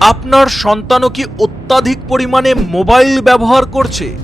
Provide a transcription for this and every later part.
আপনার সন্তানও কি অত্যাধিক পরিমাণে মোবাইল ব্যবহার করছে?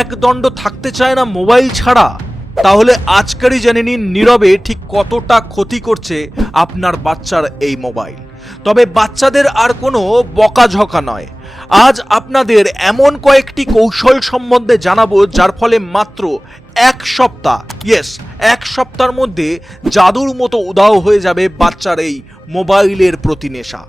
এক দণ্ড থাকতে চায় না মোবাইল ছাড়া। তাহলে আজকেরই জেনে নিন নীরবে ঠিক কতটা ক্ষতি করছে আপনার বাচ্চার এই মোবাইল। তবে বাচ্চাদের আর কোনো বকাঝকা নয়। আজ আপনাদের এমন কয়েকটি কৌশল সম্বন্ধে জানাব, যার ফলে মাত্র এক সপ্তাহ ইয়েস এক সপ্তাহের মধ্যে জাদুর মতো উদাও হয়ে যাবে বাচ্চার এই মোবাইলের প্রতি নেশা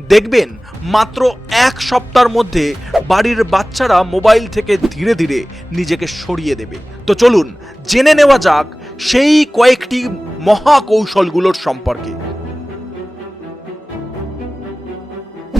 দেখবেন, মাত্র এক সপ্তাহের মধ্যে বাড়ির বাচ্চারা মোবাইল থেকে ধীরে ধীরে নিজেকে সরিয়ে দেবে। তো চলুন, জেনে নেওয়া যাক সেই কয়েকটি মহা কৌশলগুলোর সম্পর্কে।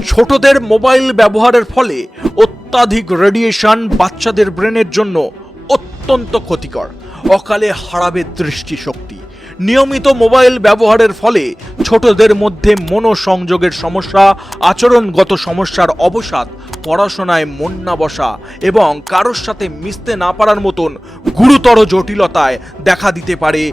ছোটদের মোবাইল ব্যবহারের ফলে অত্যাধিক রেডিয়েশন বাচ্চাদের ব্রেনের জন্য অত্যন্ত ক্ষতিকর। অকালে হারাবে দৃষ্টিশক্তি। নিয়মিত মোবাইল ব্যবহারের ফলে ছোটদের মধ্যে মনোসংযোগের সমস্যা, আচরণগত সমস্যার অবসাদ, পড়াশোনায় মন না বসা এবং কারোর সাথে মিশতে না পারার মতন গুরুতর জটিলতায় দেখা দিতে পারে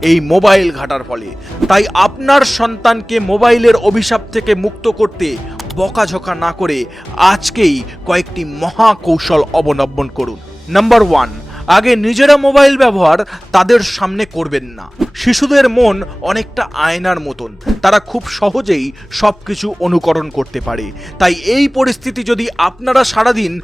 এই মোবাইল ঘাটার ফলে। তাই আপনার সন্তানকে মোবাইলের অভিশাপ থেকে মুক্ত করতে বকাঝকা না করে আজকেই কয়েকটি মহা কৌশল অবলম্বন করুন। নাম্বার ওয়ান আগে নিজেরা মোবাইল ব্যবহার তাদের সামনে করবেন না। শিশুদের মন অনেকটা আয়নার মতন। তারা খুব সহজেই সব কিছু অনুকরণ করতে পারে। তাই এই পরিস্থিতি যদি আপনারা সারাদিন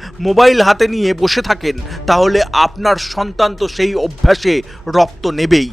মোবাইল হাতে নিয়ে বসে থাকেন, তাহলে আপনার সন্তান তো সেই অভ্যাসে রক্ত নেবেই।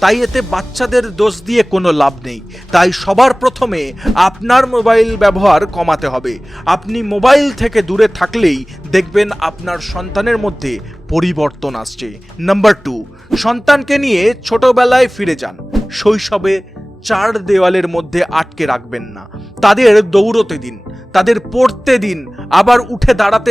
তাই এতে বাচ্চাদের দোষ দিয়ে কোনো লাভ নেই। তাই সবার প্রথমে আপনার মোবাইল ব্যবহার কমাতে হবে। আপনি মোবাইল থেকে দূরে থাকলেই দেখবেন আপনার সন্তানের মধ্যে পরিবর্তন আসছে। নাম্বার টু, সন্তানকে নিয়ে ছোটবেলায় ফিরে যান। শৈশবে চার দেওয়ালের মধ্যে আটকে রাখবেন না। তাদের দৌড়তে দিন। তাদের পড়তে দিন, আবার উঠে দাঁড়াতে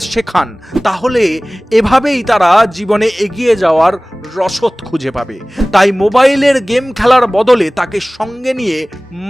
শেখান। তাহলে এভাবেই তারা জীবনে এগিয়ে যাওয়ার রসদ খুঁজে পাবে। তাই মোবাইলের গেম খেলার বদলে তাকে সঙ্গে নিয়ে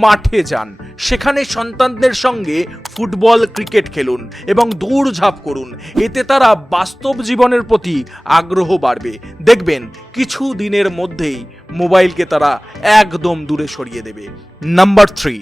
মাঠে যান। সেখানে সন্তানদের সঙ্গে ফুটবল, ক্রিকেট খেলুন এবং দৌড় ঝাঁপ করুন। এতে তারা বাস্তব জীবনের প্রতি আগ্রহ বাড়বে। দেখবেন, কিছু দিনের মধ্যেই মোবাইলকে তারা একদম দূরে সরিয়ে দেবে। নাম্বার থ্রি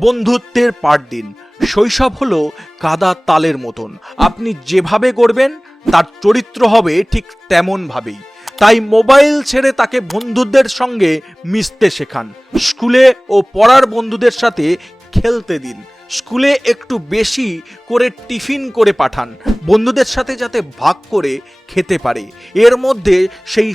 বন্ধুত্বের পাঠ দিন। শৈশব হলো কাদা তালের মতন। আপনি যেভাবে করবেন তার চরিত্র হবে ঠিক তেমনভাবেই। তাই মোবাইল ছেড়ে তাকে বন্ধুদের সঙ্গে মিশতে শেখান। স্কুলে ও পড়ার বন্ধুদের সাথে খেলতে দিন। স্কুলে একটু বেশি করে টিফিন করে পাঠান। বন্ধুদের সাথে যাতে ভাগ করে খেতে পারে। এর মধ্যে সেই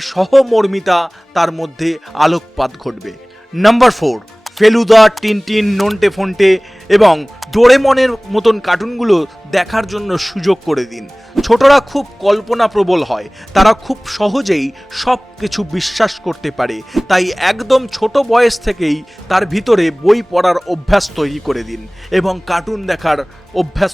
সহমর্মিতা তার মধ্যে আলোকপাত ঘটবে। Number four Feluda, Tintin, Nonte Fonte এবং ডোরেমনের মতন কার্টুনগুলো দেখার জন্য সুযোগ করে দিন। ছোটরা খুব কল্পনা প্রবল হয়। তারা খুব সহজেই সব কিছু বিশ্বাস করতে পারে। তাই একদম ছোট বয়স থেকেই তার ভিতরে বই পড়ার অভ্যাস তৈরি করে দিন এবং কার্টুন দেখার অভ্যাস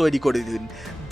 তৈরি করে দিন।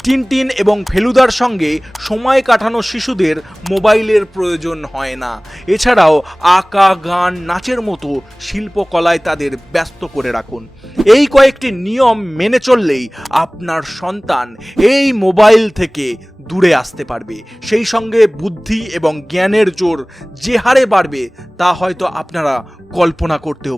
টিনটিন এবং ফেলুদার সঙ্গে সময় কাটানো শিশুদের মোবাইলের প্রয়োজন হয় না। এছাড়াও আঁকা, গান, নাচের মতো শিল্পকলায় তাদের ব্যস্ত করে রাখুন। এই কয়েকটি নিয়ম মেনে চললেই আপনার সন্তান এই মোবাইল থেকে দূরে আসতে পারবে। সেই সঙ্গে বুদ্ধি এবং জ্ঞানের জোর যে হারে বাড়বে, তা হয়তো আপনারা কল্পনা করতেও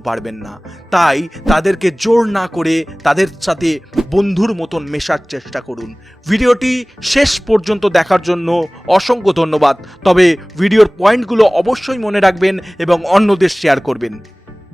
পারবেন না। তাই তাদেরকে জোর না করে তাদের সাথে বন্ধুর মতন মেশার চেষ্টা করুন। ভিডিওটি শেষ পর্যন্ত দেখার জন্য অসংখ্য ধন্যবাদ। তবে ভিডিওর পয়েন্টগুলো অবশ্যই মনে রাখবেন এবং অন্যদের শেয়ার করবেন।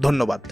ধন্যবাদ।